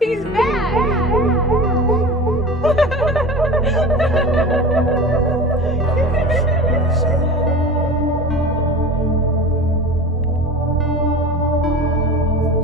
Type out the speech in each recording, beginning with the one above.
He's back.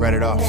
It off.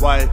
Why?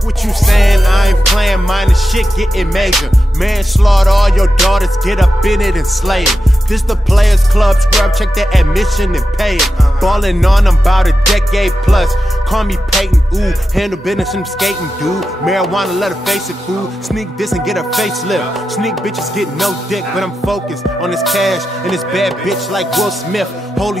What you saying, I ain't playing mine and shit getting major. Manslaughter, all your daughters get up in it and slay it. This the Players Club, scrub, check their admission and pay it. Ballin' on them about a decade plus. Call me Peyton, ooh, handle business, I'm skating, dude. Marijuana, let her face it, fool. Sneak this and get a facelift. Sneak bitches get no dick, but I'm focused on this cash and this bad bitch like Will Smith. Holy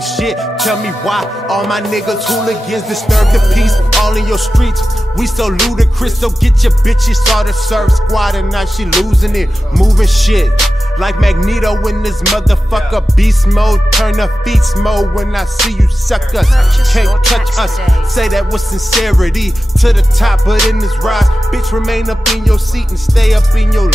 shit, tell me why all my niggas hooligans disturb the peace all in your streets. We so ludicrous, so get your bitches started surf squad and now she losing it, moving shit. Like Magneto in this motherfucker beast mode, turn the feast mode when I see you suckers. Can't touch us. Say that with sincerity to the top, but in this rise, bitch, remain up in your seat and stay up in your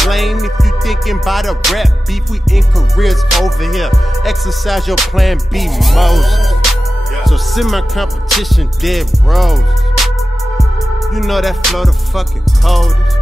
lane. If you thinking about a rap beef, we in careers over here. Exercise your plan B, Moses. So send my competition dead roses. You know that flow the fucking coldest.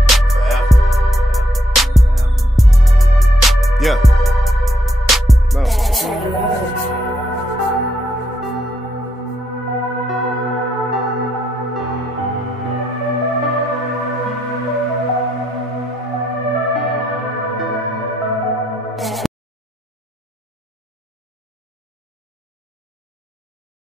Yeah.